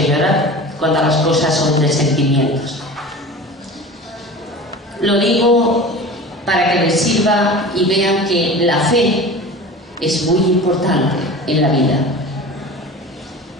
llorar cuando las cosas son de sentimientos. Lo digo para que les sirva y vean que la fe es muy importante en la vida.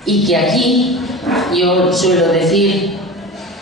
Y que aquí yo suelo decir,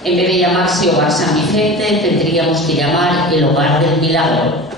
en vez de llamarse Hogar San Vicente, tendríamos que llamar el Hogar del Milagro.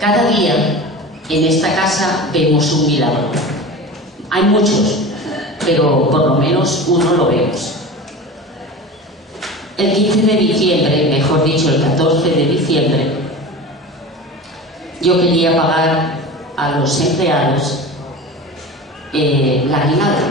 Cada día en esta casa vemos un milagro. Hay muchos, pero por lo menos uno lo vemos. El 15 de diciembre, mejor dicho, el 14 de diciembre, yo quería pagar a los empleados eh, la aguinaldo.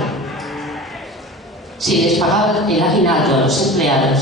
Si les pagaba el aguinaldo a los empleados,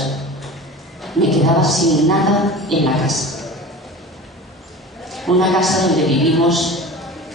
me quedaba sin nada en la casa. Una casa donde vivimos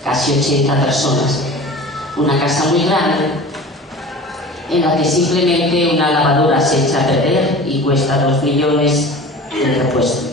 casi 80 personas. Una casa muy grande, en la que simplemente una lavadora se echa a perder y cuesta dos millones de repuesto.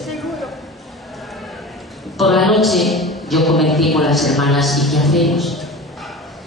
Por la noche yo comenté con las hermanas, ¿y qué hacemos?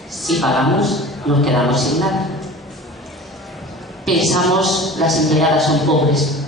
Si pagamos, nos quedamos sin nada. Pensamos, las empleadas son pobres,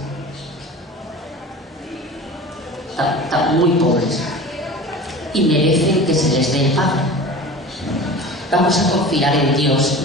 muy pobres, y merecen que se les dé el pago. Vamos a confiar en Dios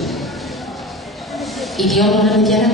y Dios nos remediará.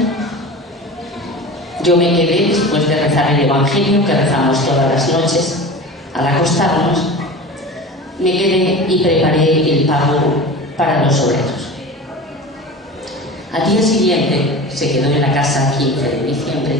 Yo me quedé después de rezar el Evangelio que rezamos todas las noches al acostarnos, me quedé y preparé el pago para los obreros. Al día siguiente se quedó en la casa 15 de diciembre,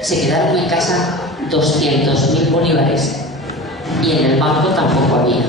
se quedaron en casa 200.000 bolívares y en el banco tampoco había.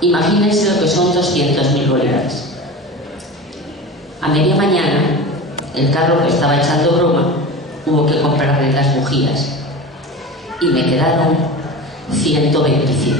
Imagínense lo que son 200.000 bolívares. A media mañana, el carro que estaba echando broma hubo que comprarle las bujías y me quedaron 125.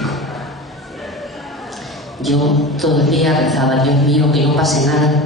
Yo todo el día rezaba, Dios mío, que no pase nada,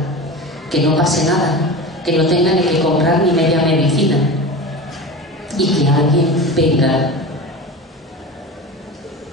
que no pase nada, que no tenga ni que comprar ni media medicina y que alguien venga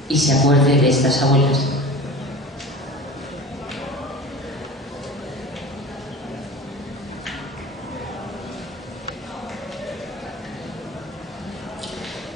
y se acuerde de estas abuelas.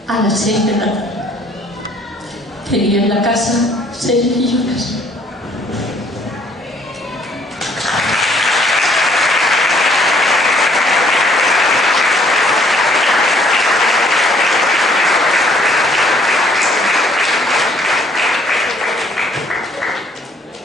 A las seis de la tarde tenía en la casa seis millones.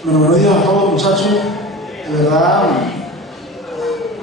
Bueno, buenos días a todos muchachos. De verdad,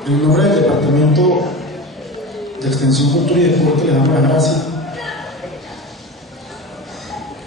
en nombre del Departamento de Extensión, Cultura y Deporte les damos las gracias.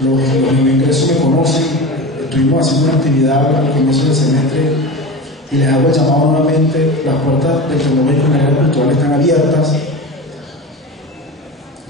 Los, los en ingreso me conocen. Estuvimos haciendo una actividad al comienzo del semestre y les hago el llamado nuevamente. Las puertas del tecnológico en el área cultural están abiertas.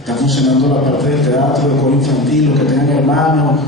Está funcionando la parte del teatro, del coro infantil, los que tengan hermanos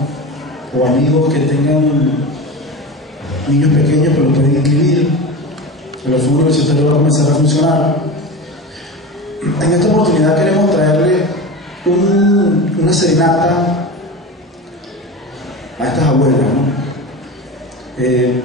o amigos que tengan niños pequeños pero pueden inscribir. El fútbol universitario va a comenzar a funcionar. En esta oportunidad queremos traerle un- una serenata a estas abuelas. ¿no? Eh,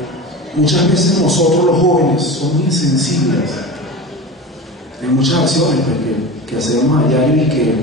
muchas veces nosotros los jóvenes somos insensibles en muchas acciones pues, que, que hacemos a diario y que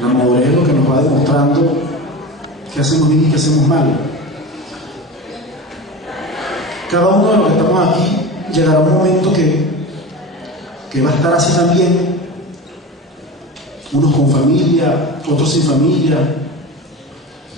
la madurez es lo que nos va demostrando qué hacemos bien y qué hacemos mal. Cada uno de los que estamos aquí llegará un momento que, que va a estar así también, unos con familia, otros sin familia.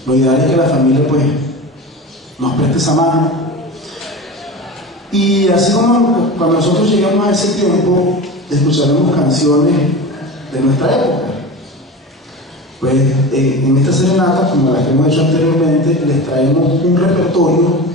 Lo ideal es que la familia pues nos preste esa mano. Y así como cuando nosotros llegamos a ese tiempo, escucharemos canciones de nuestra época. Pues eh, en esta serenata, como las que hemos hecho anteriormente, les traemos un repertorio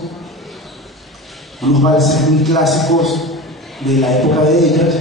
unos valses muy clásicos de la época de ellas,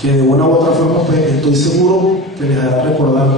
que de una u otra forma pues, estoy seguro que les hará recordar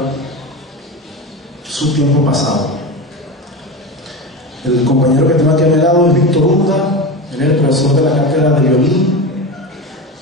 su tiempo pasado. El compañero que tengo aquí a mi lado es Víctor Hunda, él es el profesor de la cátedra de violín,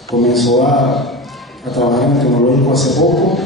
comenzó a, trabajar en el tecnológico hace poco.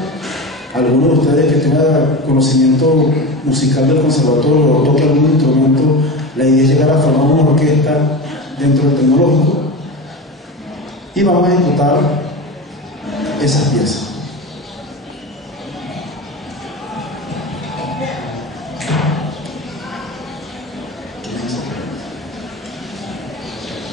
Algunos de ustedes que tengan conocimiento musical del conservatorio o toque algún instrumento La idea es llegar a formar una orquesta dentro del tecnológico y vamos a ejecutar esas piezas.